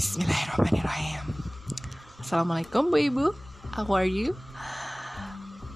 Bismillahirrahmanirrahim. Assalamualaikum Bu Ibu. How are you?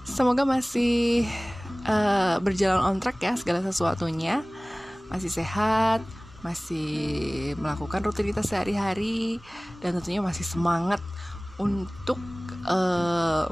Semoga masih uh, berjalan on track ya segala sesuatunya. Masih sehat Masih melakukan rutinitas sehari-hari Dan tentunya masih semangat untuk uh,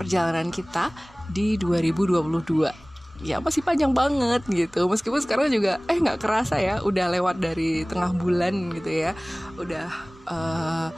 perjalanan kita di 2022 ya masih panjang banget gitu. Meskipun sekarang juga eh nggak kerasa ya udah lewat dari tengah bulan gitu ya. Udah uh,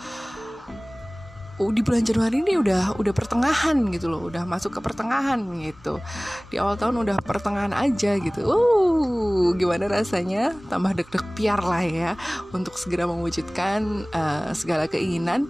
di bulan Januari ini udah udah pertengahan gitu loh udah masuk ke pertengahan gitu. Di awal tahun udah pertengahan aja gitu. Uh gimana rasanya? Tambah deg-deg piar lah ya untuk segera mewujudkan uh, segala keinginan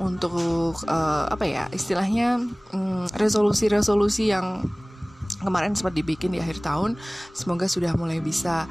untuk uh, apa ya istilahnya um, resolusi-resolusi yang kemarin sempat dibikin di akhir tahun. Semoga sudah mulai bisa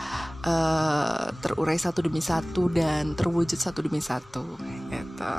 uh, terurai satu demi satu dan terwujud satu demi satu gitu.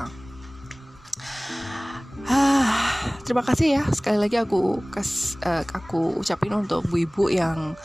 Ah, terima kasih ya. Sekali lagi aku kas uh, aku ucapin untuk bu ibu yang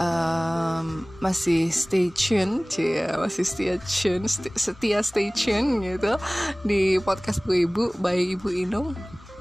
um, masih stay tune, ya masih stay tune, setia stay tune gitu di podcast bu ibu baik ibu Inung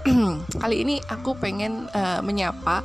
kali ini aku pengen uh, menyapa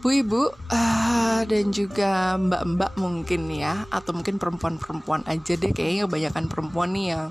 Bu ibu uh, dan juga mbak-mbak mungkin ya atau mungkin perempuan-perempuan aja deh. Kayaknya kebanyakan perempuan nih yang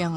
yang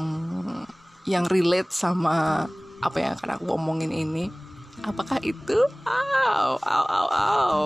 yang relate sama apa yang akan aku omongin ini. Apakah itu? Aw aw aw aw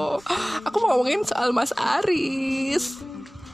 aku mau ngomongin soal Mas Aris.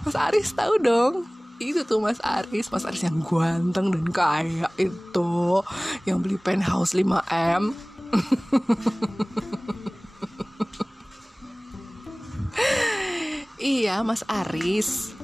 Mas Aris tahu dong itu tuh Mas Aris Mas Aris yang ganteng dan kaya itu yang beli penthouse 5M iya Mas Aris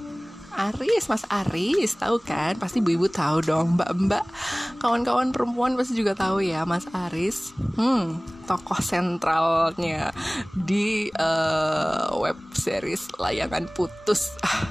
Aris, Mas Aris, tahu kan? Pasti ibu-ibu tahu dong, mbak-mbak, kawan-kawan perempuan pasti juga tahu ya, Mas Aris. Hmm, tokoh sentralnya di uh, web series layangan putus. Ah,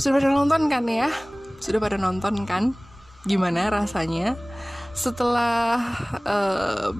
sudah pada nonton kan ya? Sudah pada nonton kan? Gimana rasanya setelah uh,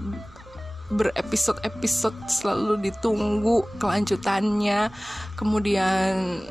berepisode-episode selalu ditunggu kelanjutannya, kemudian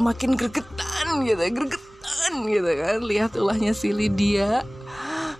makin gregetan gitu, gregetan gitu kan. Lihat ulahnya si Lydia,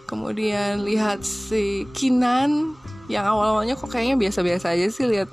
kemudian lihat si Kinan yang awal-awalnya kok kayaknya biasa-biasa aja sih lihat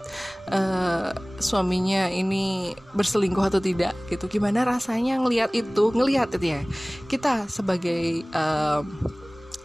uh, suaminya ini berselingkuh atau tidak gitu. Gimana rasanya ngelihat itu? Ngelihat itu ya. Kita sebagai uh,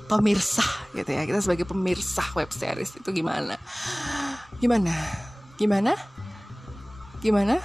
pemirsa gitu ya. Kita sebagai pemirsa web series itu gimana? Gimana? Gimana? Gimana?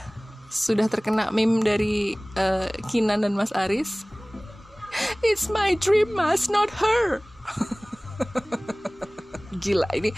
Sudah terkena meme dari uh, Kinan dan Mas Aris? It's my dream mas not her gila ini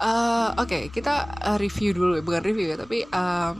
uh, oke okay, kita uh, review dulu bukan review ya tapi uh,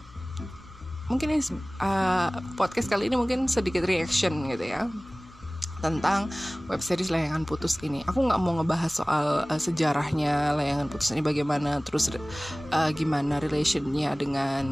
mungkin ini uh, podcast kali ini mungkin sedikit reaction gitu ya tentang web series layangan putus ini. Aku nggak mau ngebahas soal uh, sejarahnya layangan putus ini bagaimana, terus uh, gimana relationnya dengan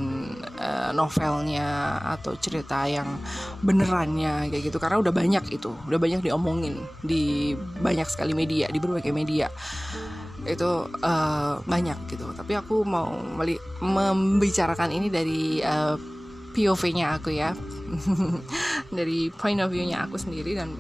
uh, novelnya atau cerita yang benerannya kayak gitu. Karena udah banyak itu, udah banyak diomongin di banyak sekali media, di berbagai media itu uh, banyak gitu. Tapi aku mau membicarakan ini dari uh, POV-nya aku ya. Dari point of view-nya aku sendiri dan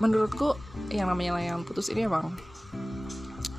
menurutku yang namanya layangan putus ini emang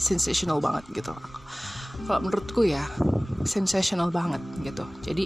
sensational banget gitu. Kalau menurutku ya sensational banget gitu. Jadi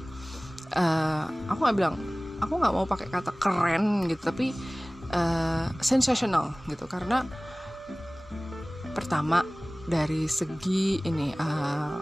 uh, aku nggak bilang aku nggak mau pakai kata keren gitu tapi uh, sensational gitu. Karena pertama dari segi ini uh,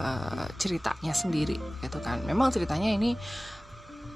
uh, ceritanya sendiri gitu kan. Memang ceritanya ini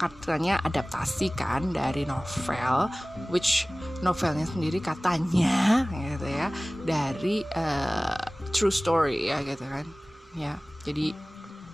katanya adaptasi kan dari novel which novelnya sendiri katanya gitu ya dari uh, true story ya gitu kan. Ya jadi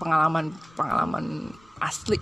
pengalaman pengalaman asli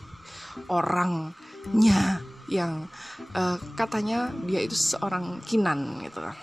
orangnya yang uh, katanya dia itu seorang kinan gitu kan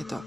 gitu.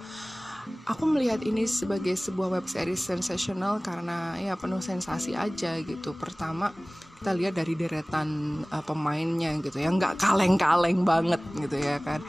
Aku melihat ini sebagai sebuah web series sensasional karena ya penuh sensasi aja gitu. Pertama kita lihat dari deretan uh, pemainnya gitu ya. Nggak kaleng-kaleng banget gitu ya kan.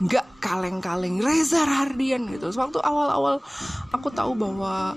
Nggak kaleng-kaleng. Reza Hardian gitu. Waktu awal-awal aku tahu bahwa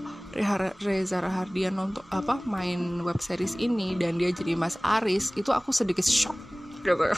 Reza Rahardian nonton apa main web series ini dan dia jadi Mas Aris itu aku sedikit shock gitu.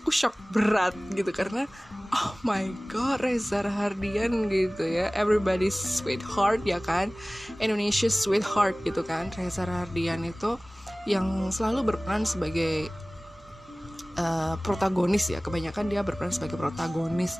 Aku shock berat gitu karena oh my god Reza Rahardian gitu ya. Everybody's sweetheart ya kan? Indonesia sweetheart gitu kan. Reza Rahardian itu yang selalu berperan sebagai uh, protagonis ya. Kebanyakan dia berperan sebagai protagonis.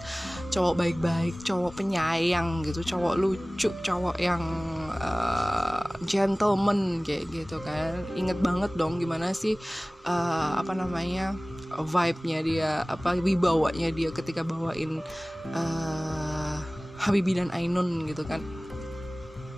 Cowok baik-baik cowok penyayang gitu cowok lucu cowok yang uh, gentleman kayak gitu kan. Inget banget dong gimana sih uh, apa namanya vibe-nya dia apa wibawanya dia ketika bawain uh, Habibie dan Ainun gitu kan.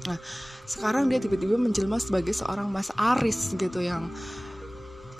Nah sekarang dia tiba-tiba menjelma sebagai seorang Mas Aris gitu yang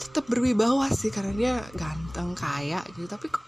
tetap berwibawa sih karena dia ganteng kaya gitu. Tapi kok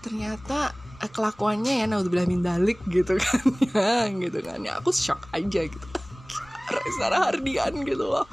ternyata eh, kelakuannya ya naudzubillah min dalik gitu kan ya gitu kan. Ya aku shock aja gitu. Reza Hardian gitu loh.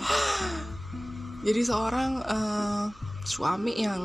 Jadi seorang uh, suami yang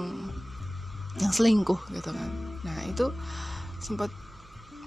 yang selingkuh gitu kan. Nah itu sempat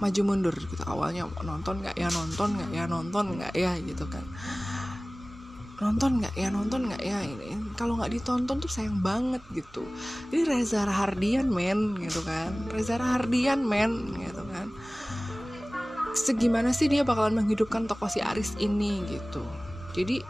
maju mundur gitu. Awalnya nonton nggak ya nonton nggak ya nonton nggak ya gitu kan nonton nggak ya? Nonton nggak ya? Ini kalau nggak ditonton tuh sayang banget gitu. Ini Reza Hardian men gitu kan. Reza Hardian men gitu kan. Segimana sih dia bakalan menghidupkan tokoh si Aris ini gitu. Jadi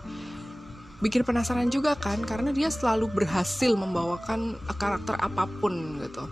bikin penasaran juga kan karena dia selalu berhasil membawakan karakter apa pun gitu.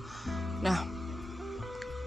Nah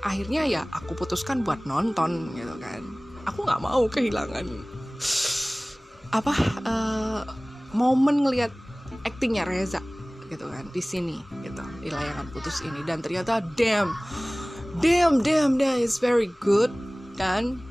akhirnya ya aku putuskan buat nonton gitu kan. Aku nggak mau kehilangan apa uh, momen ngelihat aktingnya Reza gitu kan di sini gitu di layangan putus ini. Dan ternyata damn damn damn that is very good. Kan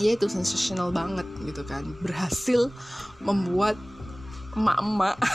ya itu sensational banget gitu kan. Berhasil membuat emak-emak.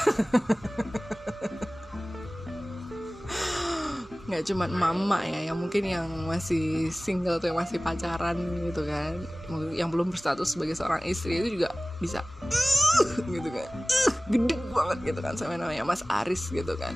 Nggak cuma mama ya yang mungkin yang masih single atau yang masih pacaran gitu kan. Yang belum berstatus sebagai seorang istri itu juga bisa uh, gitu kan. Uh, gede banget gitu kan sama namanya Mas Aris gitu kan.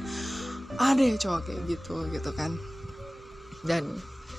Ada ya cowok kayak gitu gitu kan. Dan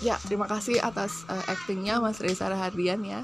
ya terima kasih atas uh, actingnya Mas Reza Rahardian ya.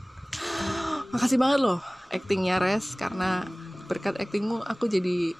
Makasih banget loh actingnya Res karena berkat actingmu aku jadi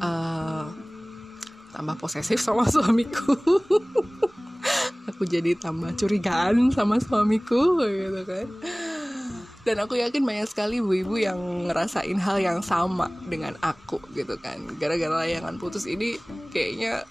uh, tambah posesif sama suamiku. Aku jadi tambah curigaan sama suamiku gitu kan dan aku yakin banyak sekali ibu-ibu yang ngerasain hal yang sama dengan aku gitu kan. Gara-gara layangan putus ini kayaknya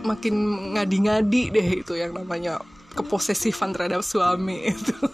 makin ngadi-ngadi deh itu yang namanya keposesifan terhadap suami itu.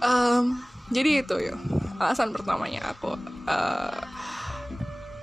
Um, jadi itu ya alasan pertamanya aku uh,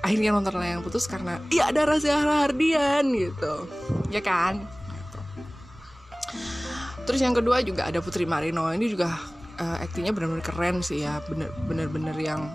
akhirnya nonton yang putus karena iya ada Reza Hardian gitu. Ya kan. Terus yang kedua juga ada Putri Marino. Ini juga uh, aktingnya benar-benar keren sih ya. Bener-bener yang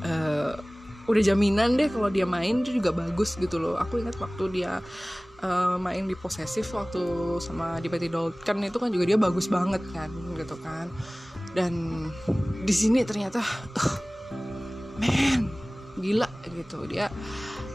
uh, udah jaminan deh kalau dia main. Itu juga bagus gitu loh. Aku ingat waktu dia uh, main di posesif waktu sama di Betty Dolken itu kan juga dia bagus banget kan gitu kan. Dan di sini ternyata uh, man gila gitu. Dia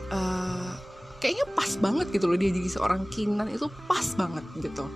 uh, kayaknya pas banget gitu loh. Dia jadi seorang kinan itu pas banget gitu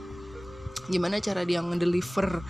gimana cara dia ngedeliver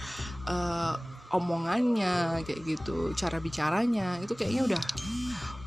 uh, omongannya kayak gitu cara bicaranya itu kayaknya udah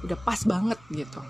udah pas banget gitu.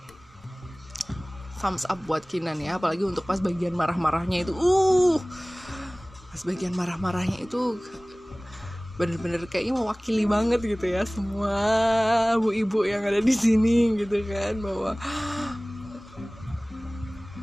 Thumbs up buat Kinan ya apalagi untuk pas bagian marah-marahnya itu. Uh pas bagian marah-marahnya itu bener-bener kayaknya mewakili banget gitu ya semua ibu-ibu yang ada di sini gitu kan bahwa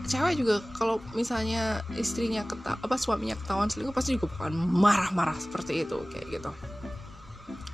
cewek juga kalau misalnya istrinya keta apa suaminya ketahuan selingkuh pasti juga bukan marah-marah seperti itu kayak gitu.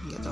Gitu.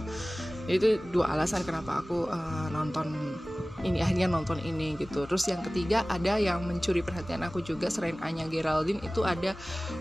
Itu dua alasan kenapa aku uh, nonton ini akhirnya nonton ini gitu. Terus yang ketiga ada yang mencuri perhatian aku juga selain Anya Geraldine itu ada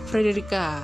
Frederica.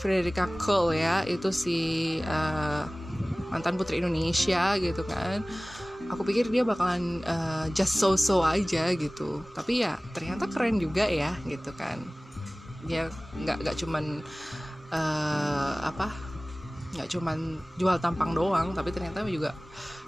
Frederica Cole ya itu si uh, mantan putri Indonesia gitu kan aku pikir dia bakalan uh, just so so aja gitu. Tapi ya ternyata keren juga ya gitu kan. Dia nggak nggak cuman uh, apa nggak cuman jual tampang doang tapi ternyata juga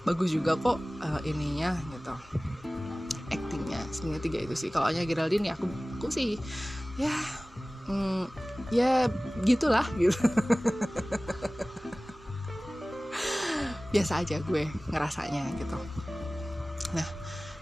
bagus juga kok uh, ininya gitu. Actingnya sebenarnya tiga itu sih. Kalau hanya Geraldine ya aku aku sih ya mm, ya gitulah gitu biasa aja gue ngerasanya gitu. Nah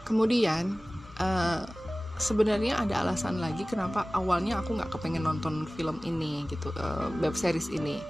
kemudian uh, sebenarnya ada alasan lagi kenapa awalnya aku nggak kepengen nonton film ini gitu uh, web series ini.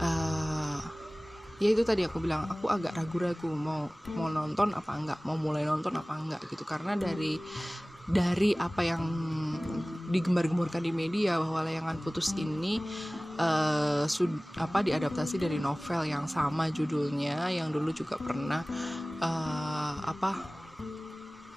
Uh, ya itu tadi aku bilang aku agak ragu-ragu mau mau nonton apa enggak mau mulai nonton apa enggak gitu. Karena dari dari apa yang digembar-gemborkan di media bahwa layangan putus ini uh, sud apa diadaptasi dari novel yang sama judulnya yang dulu juga pernah uh, apa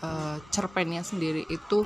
uh, cerpennya sendiri itu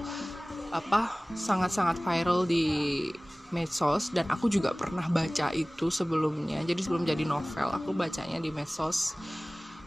apa sangat-sangat viral di medsos dan aku juga pernah baca itu sebelumnya. Jadi sebelum jadi novel aku bacanya di medsos.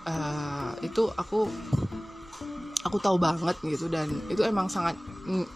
Uh, itu aku aku tahu banget gitu dan itu emang sangat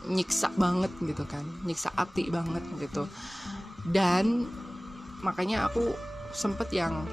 nyiksa banget gitu kan nyiksa hati banget gitu. Dan makanya aku sempet yang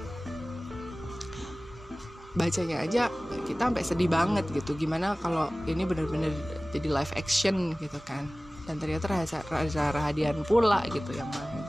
bacanya aja kita sampai sedih banget gitu gimana kalau ini bener-bener jadi live action gitu kan. Dan ternyata Raja, Raja Rahadian pula gitu yang main.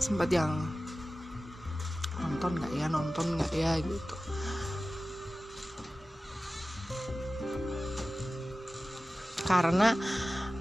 Sempat yang nonton nggak ya nonton nggak ya gitu karena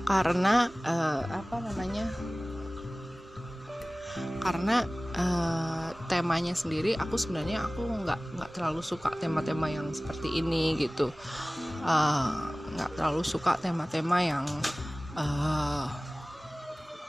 karena uh, apa namanya karena uh, temanya sendiri aku sebenarnya aku nggak nggak terlalu suka tema-tema yang seperti ini gitu. Eh, nggak uh, terlalu suka tema-tema yang uh,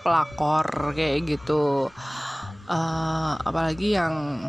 pelakor kayak gitu. Uh, apalagi yang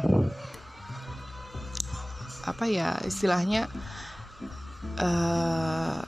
apa ya istilahnya uh,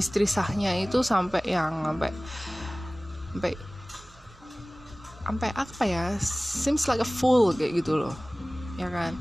istri sahnya itu sampai yang sampai sampai sampai apa ya? Seems like a fool kayak gitu loh ya kan?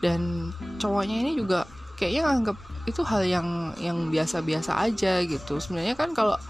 Dan cowoknya ini juga kayaknya nganggap itu hal yang yang biasa-biasa aja gitu. Sebenarnya kan kalau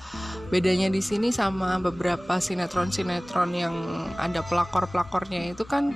bedanya di sini sama beberapa sinetron-sinetron yang ada pelakor-pelakornya itu kan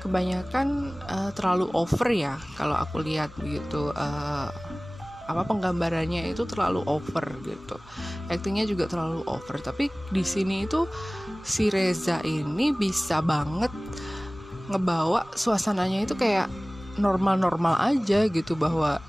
kebanyakan uh, terlalu over ya kalau aku lihat begitu uh, apa penggambarannya itu terlalu over gitu. Aktingnya juga terlalu over. Tapi di sini itu si Reza ini bisa banget ngebawa suasananya itu kayak normal-normal aja gitu bahwa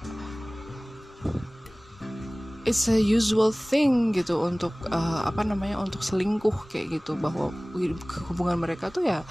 it's a usual thing gitu untuk uh, apa namanya untuk selingkuh kayak gitu. Bahwa hubungan mereka tuh ya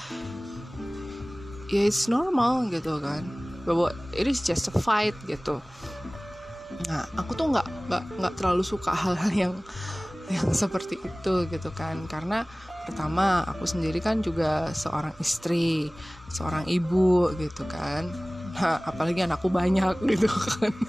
ya it's normal gitu kan. Bahwa it is just a fight gitu nah aku tuh nggak nggak terlalu suka hal-hal yang yang seperti itu gitu kan. Karena pertama aku sendiri kan juga seorang istri seorang ibu gitu kan. Nah apalagi anakku banyak gitu kan.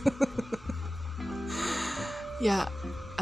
Ya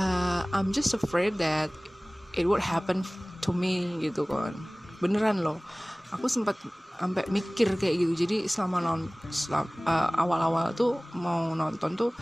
uh, I'm just afraid that it would happen to me gitu kan. Beneran loh. Aku sempat sampai mikir kayak gitu. Jadi selama non uh, awal-awal tuh mau nonton tuh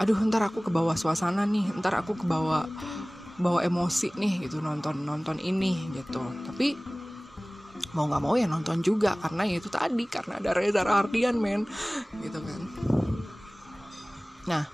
aduh ntar aku ke bawah suasana nih ntar aku ke bawah bawa emosi nih gitu nonton nonton ini gitu. Tapi mau nggak mau ya nonton juga karena ya itu tadi karena ada Reza Ardian men gitu kan. Nah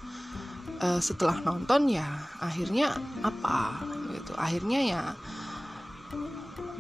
uh, setelah nonton ya akhirnya apa? Gitu akhirnya ya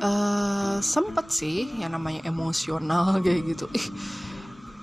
uh, sempet sih yang namanya emosional kayak gitu. Ih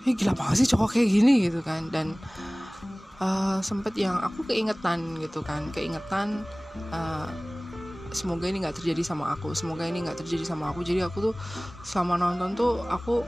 ini gila banget sih cowok kayak gini gitu kan. Dan uh, sempet yang aku keingetan gitu kan. Keingetan uh, semoga ini nggak terjadi sama aku. Semoga ini nggak terjadi sama aku. Jadi aku tuh selama nonton tuh aku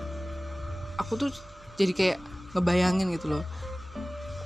aku tuh jadi kayak ngebayangin gitu loh.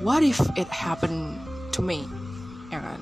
What if it happen to me? Ya kan?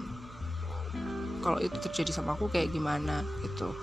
Kalau itu terjadi sama aku kayak gimana gitu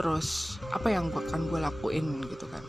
terus apa yang akan gue lakuin gitu kan.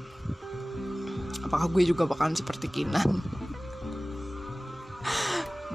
Apakah gue juga bakalan seperti Kinan?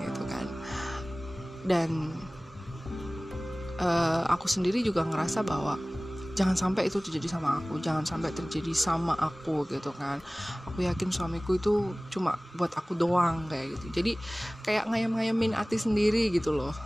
Gitu kan. Dan uh, aku sendiri juga ngerasa bahwa jangan sampai itu terjadi sama aku jangan sampai terjadi sama aku gitu kan. Aku yakin suamiku itu cuma buat aku doang kayak gitu. Jadi kayak ngayam-ngayamin hati sendiri gitu loh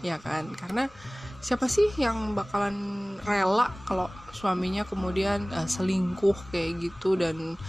ya kan. Karena siapa sih yang bakalan rela kalau suaminya kemudian uh, selingkuh kayak gitu dan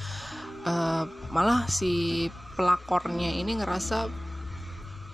uh, malah si pelakornya ini ngerasa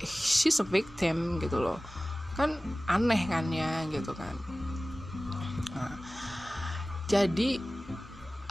she's a victim gitu loh. Kan aneh kan ya gitu kan. Nah, jadi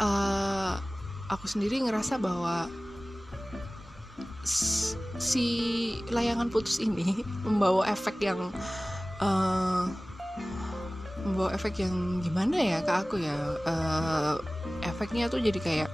uh, aku sendiri ngerasa bahwa si layangan putus ini membawa efek yang membawa efek yang gimana ya ke aku ya? Uh, efeknya tuh jadi kayak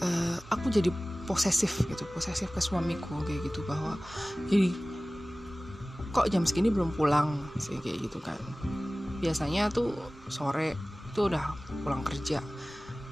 uh, aku jadi posesif gitu posesif ke suamiku kayak gitu bahwa jadi kok jam segini belum pulang? sih kayak gitu kan. Biasanya tuh sore itu udah pulang kerja.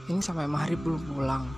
Ini sampai maghrib belum pulang.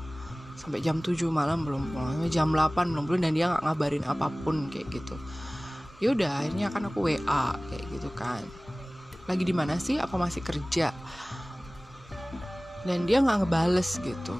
Sampai jam 7 malam belum pulang. Jam 8 belum pulang dan dia nggak ngabarin apa pun kayak gitu ya udah akhirnya kan aku WA kayak gitu kan. Lagi di mana sih? Apa masih kerja? Dan dia nggak ngebales gitu.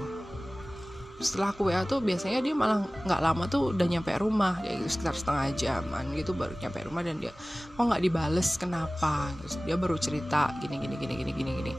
Setelah aku WA tuh biasanya dia malah nggak lama tuh udah nyampe rumah kayak gitu sekitar setengah jaman gitu baru nyampe rumah dan dia kok nggak dibales? Kenapa? Terus dia baru cerita gini gini gini gini gini gini.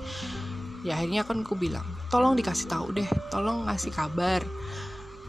Ya akhirnya kan aku bilang tolong dikasih tahu deh tolong ngasih kabar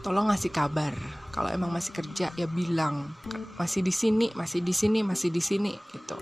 tolong ngasih kabar kalau emang masih kerja ya bilang masih di sini masih di sini masih di sini gitu.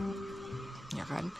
Ya kan?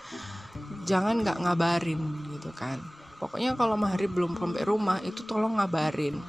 Jangan nggak ngabarin gitu kan. Pokoknya kalau Mahari belum sampai rumah itu tolong ngabarin.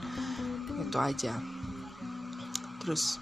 Itu aja. Terus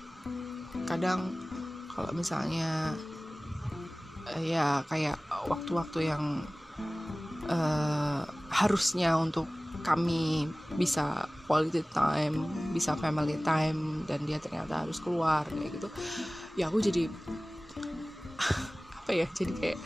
kadang kalau misalnya eh, ya kayak waktu-waktu yang uh, harusnya untuk kami bisa quality time, bisa family time dan dia ternyata harus keluar kayak gitu. Ya aku jadi apa ya? Jadi kayak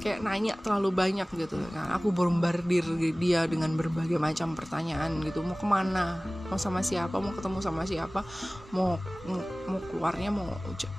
kayak nanya terlalu banyak gitu. Kan aku bombardir dia dengan berbagai macam pertanyaan gitu. Mau ke mana? Mau sama siapa? Mau ketemu sama siapa? Mau mau, keluarnya mau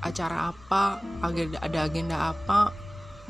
acara apa? Agenda ada agenda apa?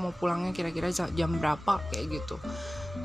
Mau pulangnya kira-kira jam berapa? Kayak gitu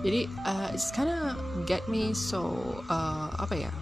jadi uh, it's kinda get me so uh, apa ya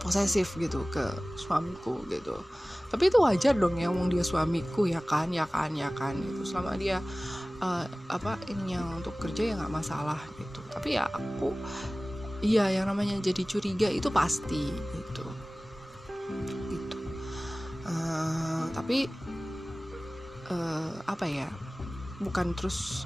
posesif gitu ke suamiku gitu. Tapi itu wajar dong ya wong dia suamiku ya kan ya kan ya kan itu selama dia uh, apa ini yang untuk kerja ya nggak masalah gitu. Tapi ya aku iya yang namanya jadi curiga itu pasti gitu. Gitu. Uh, tapi uh, apa ya bukan terus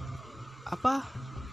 apa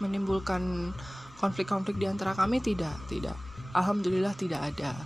menimbulkan konflik-konflik di antara kami? Tidak tidak. Alhamdulillah tidak ada.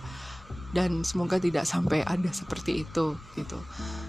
Dan semoga tidak sampai ada seperti itu gitu.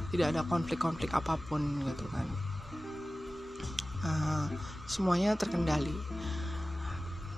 Tidak ada konflik-konflik apa pun gitu kan. Uh, semuanya terkendali.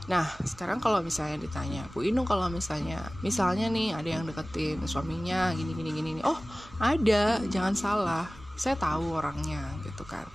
Nah sekarang kalau misalnya ditanya Bu Inung kalau misalnya misalnya nih ada yang deketin suaminya gini gini gini. Oh ada. Jangan salah saya tahu orangnya gitu kan.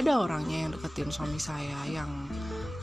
Ada orangnya yang deketin suami saya yang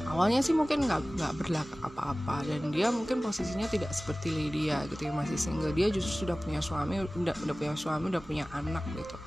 awalnya sih mungkin nggak nggak berlaku apa-apa. Dan dia mungkin posisinya tidak seperti Lydia gitu ya masih single. Dia justru sudah punya suami udah udah punya suami udah punya anak gitu.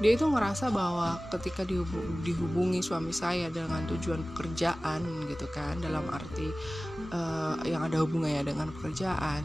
Dia itu ngerasa bahwa ketika dihubungi, dihubungi suami saya dengan tujuan pekerjaan gitu kan dalam arti uh, yang ada hubungannya dengan pekerjaan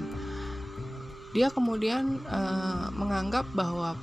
dia kemudian uh, menganggap bahwa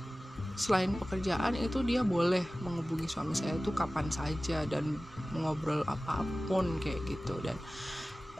selain pekerjaan itu dia boleh menghubungi suami saya itu kapan saja dan mengobrol apa pun kayak gitu. Dan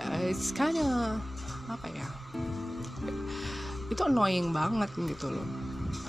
uh, it's kinda apa ya itu annoying banget gitu loh.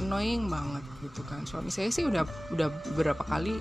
Annoying banget gitu kan. Suami saya sih udah udah beberapa kali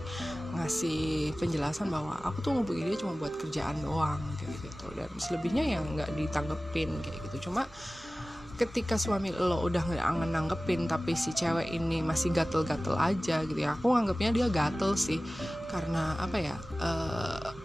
ngasih penjelasan bahwa aku tuh ngubungin dia cuma buat kerjaan doang kayak gitu. Dan selebihnya yang nggak ditanggepin kayak gitu. Cuma ketika suami lo udah nggak nanggepin tapi si cewek ini masih gatel-gatel aja gitu ya aku nganggapnya dia gatel sih. Karena apa ya uh,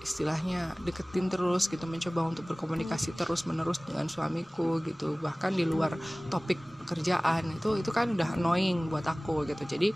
istilahnya deketin terus gitu mencoba untuk berkomunikasi terus menerus dengan suamiku gitu. Bahkan di luar topik pekerjaan itu itu kan udah annoying buat aku gitu. Jadi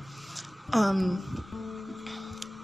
um,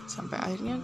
sampai akhirnya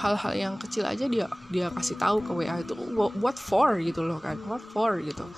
hal-hal yang kecil aja dia dia kasih tahu ke WA itu what for gitu loh kan. What for? gitu.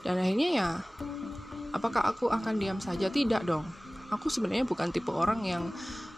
Dan akhirnya ya apakah aku akan diam saja? Tidak dong. Aku sebenarnya bukan tipe orang yang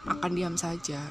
akan diam saja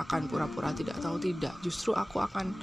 akan pura-pura tidak tahu tidak. Justru aku akan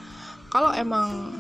kalau emang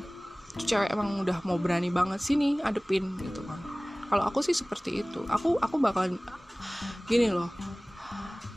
cewek emang udah mau berani banget sini adepin gitu kan. Kalau aku sih seperti itu. Aku aku bakalan gini loh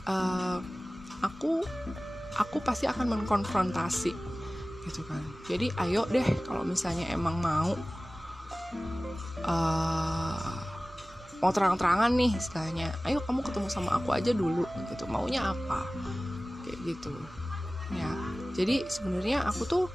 uh, aku aku pasti akan mengkonfrontasi gitu kan. Jadi ayo deh kalau misalnya emang mau uh, mau terang-terangan nih istilahnya. Ayo kamu ketemu sama aku aja dulu gitu. Maunya apa? Kayak gitu. Ya jadi sebenarnya aku tuh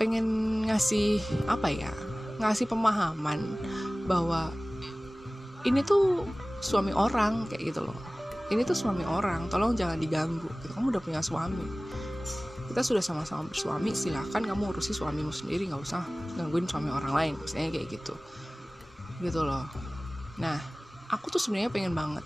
pengen ngasih apa ya ngasih pemahaman bahwa ini tuh suami orang kayak gitu loh ini tuh suami orang tolong jangan diganggu. Gitu. kamu udah punya suami. Kita sudah sama-sama bersuami silahkan kamu urusi suamimu sendiri nggak usah gangguin suami orang lain maksudnya kayak gitu. Gitu loh. Nah aku tuh sebenarnya pengen banget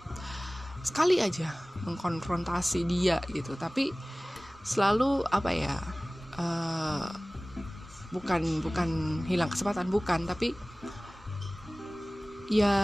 sekali aja mengkonfrontasi dia gitu tapi selalu apa ya uh, bukan bukan hilang kesempatan bukan tapi ya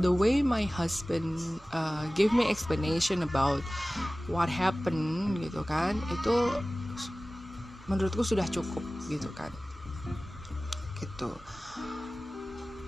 the way my husband uh, give me explanation about what happened gitu kan itu menurutku sudah cukup gitu kan. Gitu.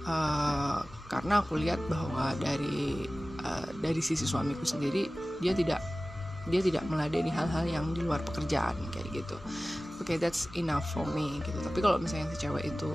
Uh, karena aku lihat bahwa dari uh, dari sisi suamiku sendiri dia tidak dia tidak meladeni hal-hal yang di luar pekerjaan kayak gitu okay, that's enough for me gitu. Tapi kalau misalnya si cewek itu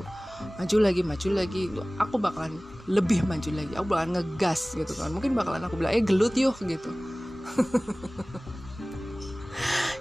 maju lagi maju lagi aku bakalan lebih maju lagi. Aku bakalan ngegas gitu kan. Mungkin bakalan aku bilang eh gelut yuk gitu.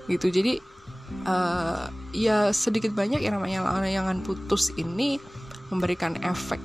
Gitu. Jadi uh, ya sedikit banyak yang namanya layangan putus ini memberikan efek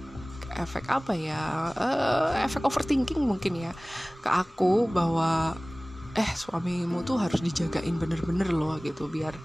efek apa ya? Uh, efek overthinking mungkin ya ke aku bahwa eh suamimu tuh harus dijagain bener-bener loh gitu. Biar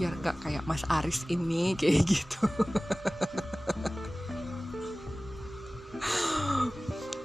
biar nggak kayak Mas Aris ini kayak gitu.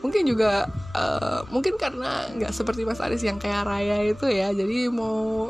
Mungkin juga uh, mungkin karena nggak seperti Mas Aris yang kayak Raya itu ya jadi mau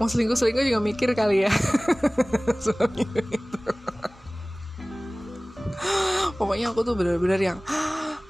mau selingkuh selingkuh juga mikir kali ya. Suami itu. Pokoknya aku tuh bener-bener yang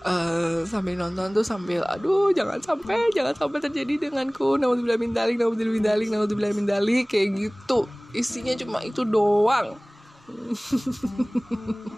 uh, sambil nonton tuh sambil aduh jangan sampai jangan sampai terjadi denganku. Namun min dalik namun min dalik namun min dalik kayak gitu. Isinya cuma itu doang.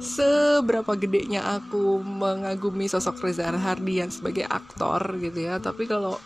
Seberapa gedenya aku mengagumi sosok Reza Hardian sebagai aktor gitu ya. Tapi kalau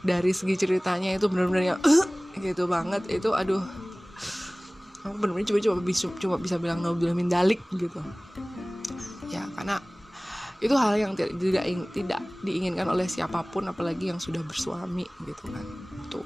dari segi ceritanya itu benar-benar yang uh, gitu banget. Itu aduh. Aku benar-benar coba coba bisa cuma bisa bilang Nabil Mindalik gitu karena itu hal yang tidak tidak, diinginkan oleh siapa pun apalagi yang sudah bersuami gitu kan. Tuh.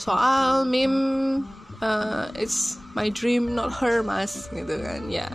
Soal meme uh, it's my dream not her mas gitu kan ya.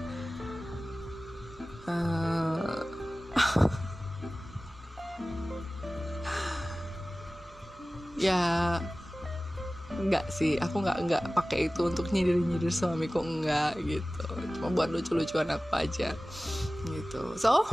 Uh, ya enggak sih aku nggak nggak pakai itu untuk nyindir nyindir suamiku enggak gitu. Cuma buat lucu-lucuan apa aja gitu. So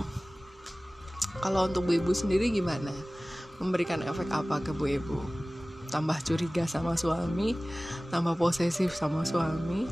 kalau untuk bu ibu sendiri gimana? Memberikan efek apa ke bu ibu? Tambah curiga sama suami tambah posesif sama suami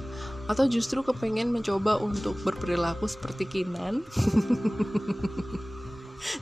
atau justru kepengen mencoba untuk berperilaku seperti Kinan?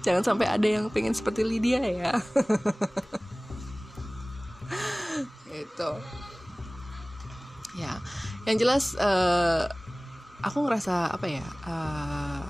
Jangan sampai ada yang pengen seperti Lydia ya gitu. Ya yang jelas uh, aku ngerasa apa ya uh,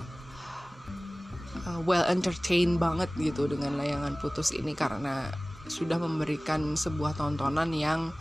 uh, well entertained banget gitu dengan layangan putus ini karena sudah memberikan sebuah tontonan yang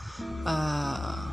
uh,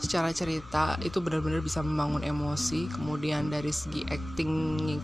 secara cerita itu benar-benar bisa membangun emosi. Kemudian dari segi acting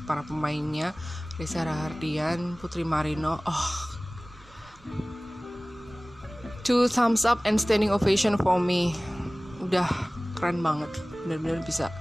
para pemainnya Reza Rahardian Putri Marino oh two thumbs up and standing ovation for me. Udah keren banget. Benar-benar bisa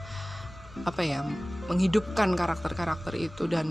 apa ya menghidupkan karakter-karakter itu dan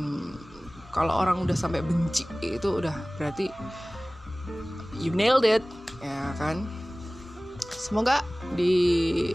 kalau orang udah sampai benci itu udah berarti you nailed it ya kan? Semoga di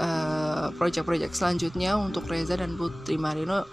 uh, project-project selanjutnya untuk Reza dan Putri Marino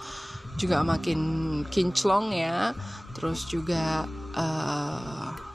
juga makin kinclong ya. Terus juga uh,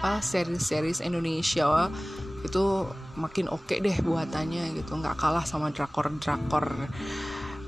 apa series-series Indonesia itu makin oke okay deh buatannya gitu. Nggak kalah sama drakor-drakor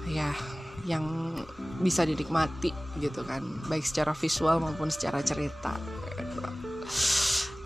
ya yang bisa dinikmati gitu kan. Baik secara visual maupun secara cerita.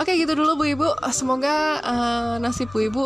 Oke gitu dulu bu ibu. Semoga uh, nasib bu ibu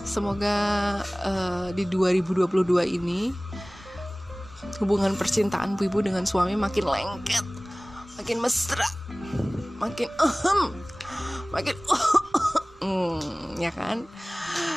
semoga uh, di 2022 ini hubungan percintaan bu ibu dengan suami makin lengket makin mesra makin ahem makin hmm, ya kan?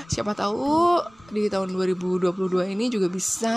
Siapa tahu di tahun 2022 ini juga bisa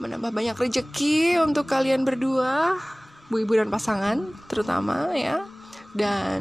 menambah banyak rezeki untuk kalian berdua bu ibu dan pasangan terutama ya. Dan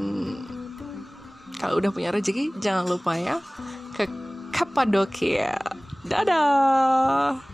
kalau udah punya rezeki jangan lupa ya ke Kapadokia. Dadah